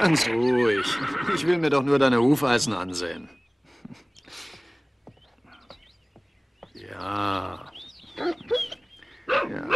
Ganz ruhig. Ich will mir doch nur deine Hufeisen ansehen. Ja. Ja.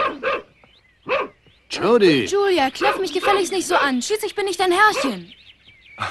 Jody! Julia, kläff mich gefälligst nicht so an. Schließlich bin ich dein Herrchen.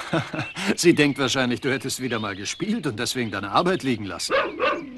Sie denkt wahrscheinlich, du hättest wieder mal gespielt und deswegen deine Arbeit liegen lassen.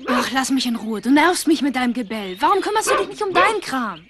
Ach, lass mich in Ruhe. Du nervst mich mit deinem Gebell. Warum kümmerst du dich nicht um deinen Kram?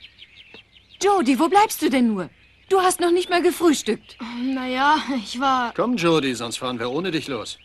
Jody, wo bleibst du denn nur? Du hast noch nicht mal gefrühstückt. Naja, ich war... Komm, Jody, sonst fahren wir ohne dich los.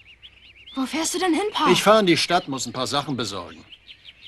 Wo fährst du denn hin, Pa? Ich fahre in die Stadt, muss ein paar Sachen besorgen.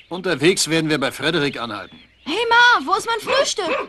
Unterwegs werden wir bei Frederik anhalten. Hey, Ma, wo ist mein Frühstück?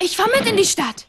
Ich fahr mit in die Stadt.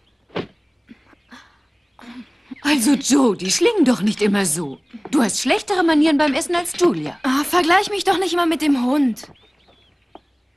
Also, Jody, schling doch nicht immer so. Du hast schlechtere Manieren beim Essen als Julia. Ah, vergleich mich doch nicht immer mit dem Hund.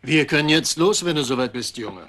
Wir können jetzt los, wenn du soweit bist, Junge.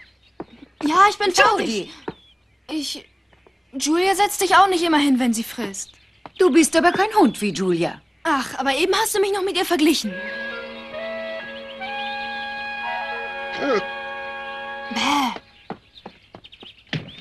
Ja, ich bin Jody, fertig. Ich... Julia setzt dich auch nicht immer hin, wenn sie frisst. du bist aber kein Hund wie Julia. Ach, aber eben hast du mich noch mit ihr verglichen. Bäh.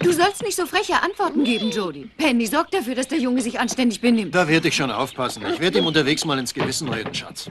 Du sollst nicht so freche Antworten geben, Jody. Penny sorgt dafür, dass der Junge sich anständig benimmt. Da werde ich schon aufpassen. Ich werde ihm unterwegs mal ins Gewissen reden, Schatz.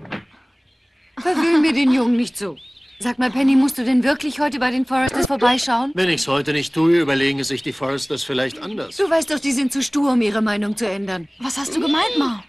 Verwöhn mir den Jungen nicht so. Sag mal, Penny, musst du denn wirklich heute bei den Foresters vorbeischauen? Wenn ich's heute nicht tue, überlegen sich die Foresters vielleicht anders. Du weißt doch, die sind zu stur, um ihre Meinung zu ändern. Was hast du gemeint, Ma?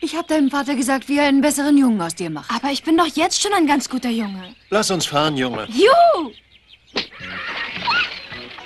Ich habe deinem Vater gesagt, wie er einen besseren Jungen aus dir macht. Aber ich bin doch jetzt schon ein ganz guter Junge. Lass uns fahren, Junge. Juhu!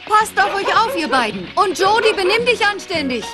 Passt auf euch auf, ihr beiden. Und Jody, benimm dich anständig.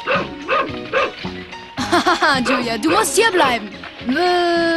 Haha, Julia, du musst hier bleiben. Bäh.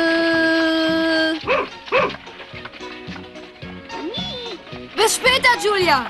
Bis später, Julia.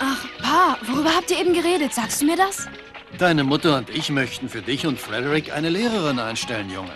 Ach, Pa, worüber habt ihr eben geredet? Sagst du mir das? Deine Mutter und ich möchten für dich und Frederick eine Lehrerin einstellen, Junge.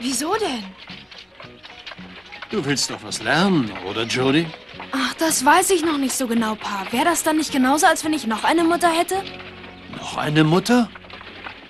Wieso denn? Du willst doch was lernen, oder, Jody? Ach, das weiß ich noch nicht so genau, Pa. Wäre das dann nicht genauso, als wenn ich noch eine Mutter hätte? Noch eine Mutter?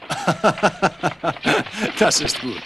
das ist gut.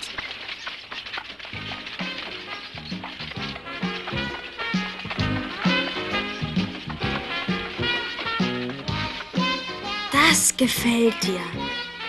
Das gefällt dir.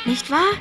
Nicht wahr?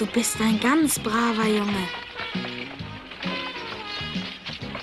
Du bist ein ganz braver Junge.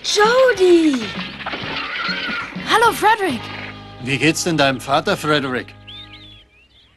Jody! Hallo, Frederick. Wie geht's denn deinem Vater, Frederick?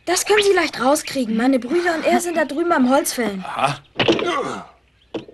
Das können Sie leicht rauskriegen. Meine Brüder und er sind da drüben am Holzfällen. Ha?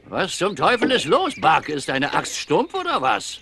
Was zum Teufel ist los, Buck? Ist deine Axt stumpf oder was?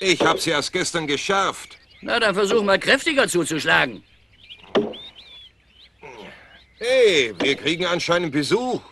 Ich habe sie erst gestern geschärft. Na, dann versuch mal kräftiger zuzuschlagen. Hey, wir kriegen anscheinend Besuch.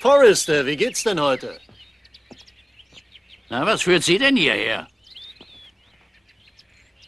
Forrester, wie geht's denn heute? Na, was führt Sie denn hierher?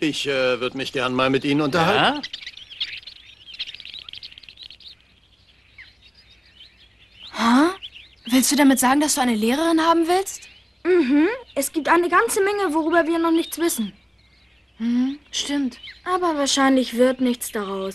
Ich äh, würde mich gern mal mit Ihnen unterhalten. Ja? Hä? Willst du damit sagen, dass du eine Lehrerin haben willst? Mhm. Es gibt eine ganze Menge, worüber wir noch nichts wissen. Mhm, stimmt. Aber wahrscheinlich wird nichts daraus.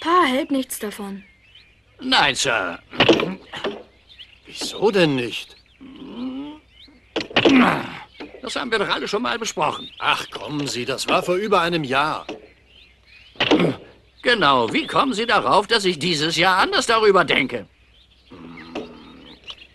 Pa hält nichts davon. Nein, Sir. Wieso denn nicht? Das haben wir doch alle schon mal besprochen. Ach, kommen Sie, das war vor über einem Jahr. Genau, wie kommen Sie darauf, dass ich dieses Jahr anders darüber denke?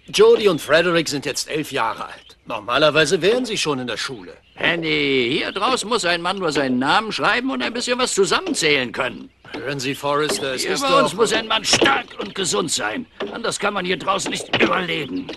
Jody und Frederick sind jetzt elf Jahre alt. Normalerweise wären sie schon in der Schule. Penny, hier draußen muss ein Mann nur seinen Namen schreiben und ein bisschen was zusammenzählen können. Hören Sie, Forrester, es Hier ist bei uns muss ein Mann stark und gesund sein. Anders kann man hier draußen nicht überleben.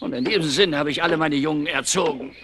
Und in diesem Sinn habe ich alle meine Jungen erzogen.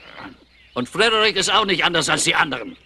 Und Frederick ist auch nicht anders als die anderen.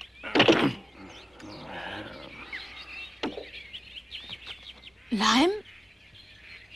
Leim?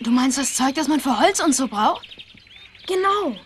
Du meinst das Zeug, das man für Holz und so braucht? Genau.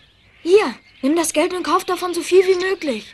Hier, nimm das Geld und kauf davon so viel wie möglich.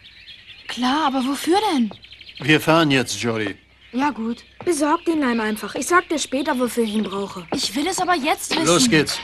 Klar, aber wofür denn? Wir fahren jetzt, Jody. Ja, gut. Besorg den Leim einfach. Ich sag dir später, wofür ich ihn brauche. Ich will es aber jetzt wissen. Los geht's.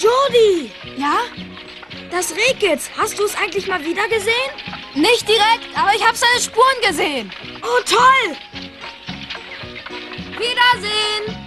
Jody! Ja? Das Rehkitz, hast du es eigentlich mal wieder gesehen? Nicht direkt, aber ich habe seine Spuren gesehen. Oh, toll! Wiedersehen.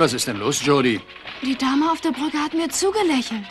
Was ist denn los, Jody? Die Dame auf der Brücke hat mir zugelächelt.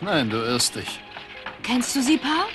Nein, du irrst dich. Kennst du sie, Pa?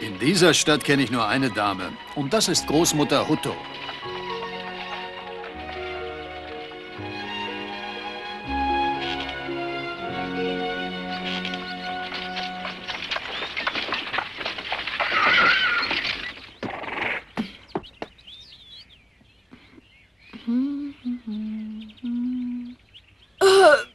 In dieser Stadt kenne ich nur eine Dame. Und das ist Großmutter Hutto.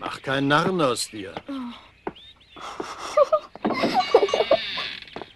Mach keinen Narren aus dir.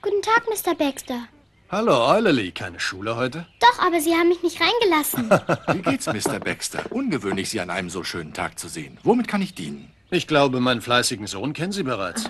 Guten Tag, Mr. Baxter. Hallo, Euleli. Keine Schule heute? Doch, aber Sie haben mich nicht reingelassen. Wie geht's, Mr. Baxter? Ungewöhnlich, Sie an einem so schönen Tag zu sehen. Womit kann ich dienen? Ich glaube, meinen fleißigen Sohn kennen Sie bereits.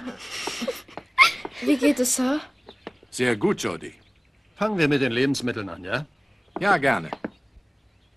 Wie geht es, Sir? Sehr gut, Jody. Fangen wir mit den Lebensmitteln an, ja? Ja, gerne.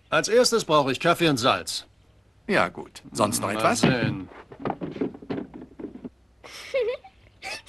Als erstes brauche ich Kaffee und Salz. Ja, gut. Sonst noch Mal etwas? sehen.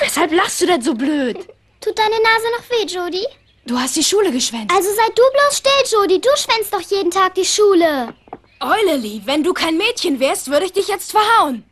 Weshalb lachst du denn so blöd? Tut deine Nase noch weh, Jody? Du hast die Schule geschwänzt. Also sei du bloß still, Jody. Du schwänzt doch jeden Tag die Schule. Euleli, wenn du kein Mädchen wärst, würde ich dich jetzt verhauen.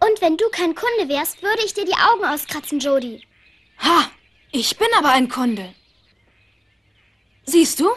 Und wenn du kein Kunde wärst, würde ich dir die Augen auskratzen, Jody. Ha, ich bin aber ein Kunde. Siehst du?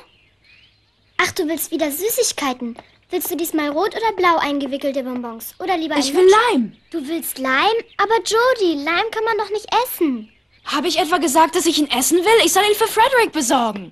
Ach, du willst wieder Süßigkeiten. Willst du diesmal rot oder blau eingewickelte Bonbons? Oder lieber Ich will? Leim. Du willst Leim? Aber Jody, Leim kann man doch nicht essen. Habe ich etwa gesagt, dass ich ihn essen will? Ich soll ihn für Frederick besorgen.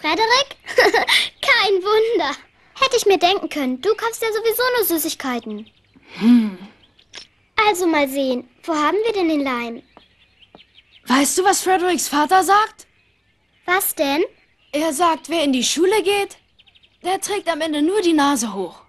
Frederik? Kein Wunder. Hätte ich mir denken können. Du kaufst ja sowieso nur Süßigkeiten. Hm. Also mal sehen. Wo haben wir denn den Leim? Weißt du, was Fredericks Vater sagt? Was denn? Er sagt, wer in die Schule geht, der trägt am Ende nur die Nase hoch.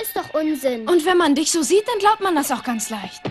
Ist doch Unsinn. Und wenn man dich so sieht, dann glaubt man das auch ganz leicht.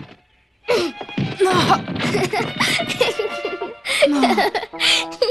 Hey,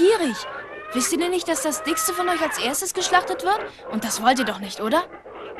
gierig. Wisst ihr denn nicht, dass das Dickste von euch als erstes geschlachtet wird? Und das wollt ihr doch nicht, oder?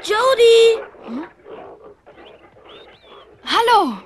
Jody! Hallo!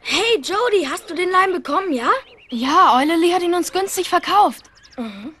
Hey, Jody, hast du den Leim bekommen, ja? Ja, Euleli hat ihn uns günstig verkauft.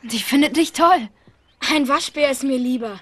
Die findet dich toll. Ein Waschbär ist mir lieber.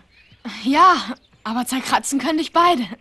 Ja, aber zerkratzen können dich beide.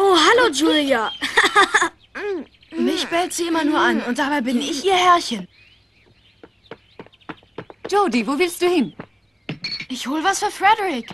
Oh, hallo, Julia. Mich bellt sie immer nur an und dabei bin ich ihr Herrchen. Jody, wo willst du hin? Ich hol was für Frederick.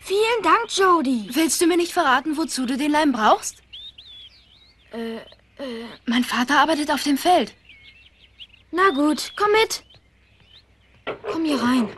Vielen Dank, Jody. Willst du mir nicht verraten, wozu du den Leim brauchst? Äh, äh, mein Vater arbeitet auf dem Feld. Na gut, komm mit. Komm hier rein.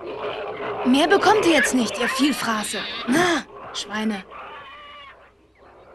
Mehr bekommt ihr jetzt nicht, ihr Vielfraße. Na, Schweine.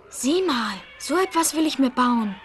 Sieh mal, so etwas will ich mir bauen.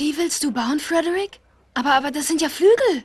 Die willst du bauen, Frederick? Aber, aber das sind ja Flügel.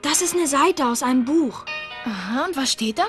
Das ist eine Seite aus einem Buch. Aha, und was steht da?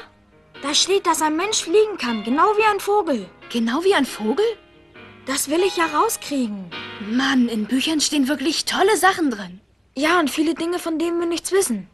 Da steht, dass ein Mensch fliegen kann, genau wie ein Vogel. Genau wie ein Vogel? Das will ich ja rauskriegen. Mann, in Büchern stehen wirklich tolle Sachen drin. Ja, und viele Dinge, von denen wir nichts wissen.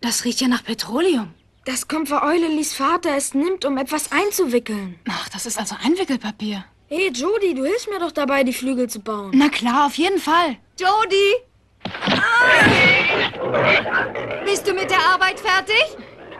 Das riecht ja nach Petroleum. Das kommt, weil Eulelis Vater es nimmt, um etwas einzuwickeln. Ach, das ist also Einwickelpapier. Hey, Jody, du hilfst mir doch dabei, die Flügel zu bauen. Na klar, auf jeden Fall. Jody! Bist du mit der Arbeit fertig?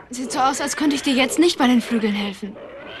Sieht so aus, als könnte ich dir jetzt nicht bei den Flügeln helfen.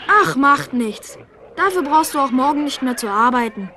Ach, macht nichts. Dafür brauchst du auch morgen nicht mehr zu arbeiten.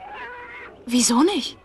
Wieso nicht?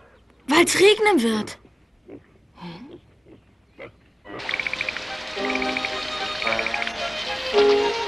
Weil es regnen wird. Hm?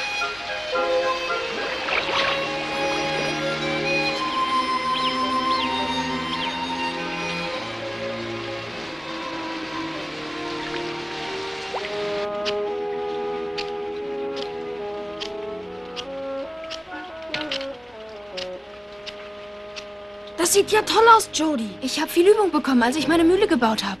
Das sieht ja toll aus, Jody. Ich habe viel Übung bekommen, als ich meine Mühle gebaut habe.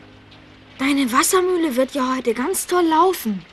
Deine Wassermühle wird ja heute ganz toll laufen.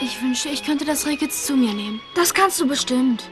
Ich wünsche, ich könnte das Reh jetzt zu mir nehmen. Das kannst du bestimmt.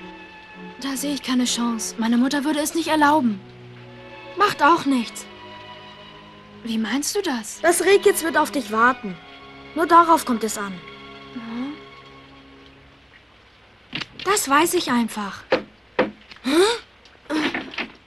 Da sehe ich keine Chance. Meine Mutter würde es nicht erlauben. Macht auch nichts. Wie meinst du das? Das Rehkitz wird auf dich warten. Nur darauf kommt es an. Das weiß ich einfach.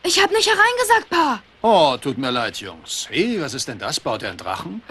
Ich habe nicht hereingesagt, Pa. Oh, tut mir leid, Jungs. Hey, was ist denn das? Baut er einen Drachen?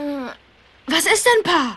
Was ist denn, Pa?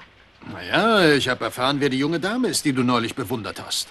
Naja, ich habe erfahren, wer die junge Dame ist, die du neulich bewundert hast.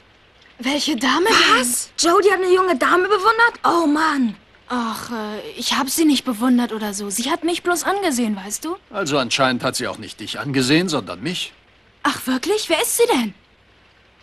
Welche Dame Was? Jody hat eine junge Dame bewundert? Oh Mann. Ach, äh, ich habe sie nicht bewundert oder so. Sie hat mich bloß angesehen, weißt du? Also anscheinend hat sie auch nicht dich angesehen, sondern mich. Ach, wirklich? Wer ist sie denn?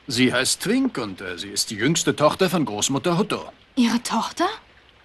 Sie heißt Twink und äh, sie ist die jüngste Tochter von Großmutter Hutto. Ihre Tochter?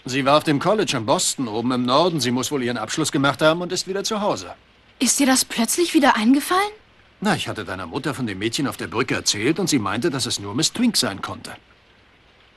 Sie war auf dem College in Boston, oben im Norden. Sie muss wohl ihren Abschluss gemacht haben und ist wieder zu Hause. Ist dir das plötzlich wieder eingefallen? Na, ich hatte deiner Mutter von dem Mädchen auf der Brücke erzählt und sie meinte, dass es nur Miss Twink sein konnte.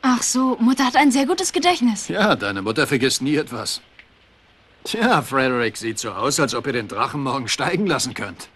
Ach so, Mutter hat ein sehr gutes Gedächtnis. Ja, deine Mutter vergisst nie etwas. Tja, Frederick sieht so aus, als ob ihr den Drachen morgen steigen lassen könnt.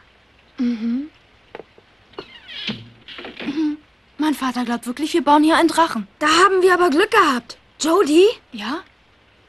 Mein Vater glaubt wirklich, wir bauen hier einen Drachen. Da haben wir aber Glück gehabt. Jody, Ja?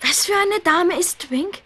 was für eine Dame ist Twink?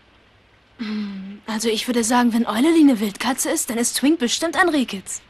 Also ich würde sagen, wenn Eulerli eine Wildkatze ist, dann ist Twink bestimmt ein Rehkitz.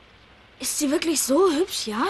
Ist sie wirklich so hübsch, ja?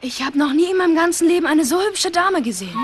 Ich habe noch nie in meinem ganzen Leben eine so hübsche Dame gesehen.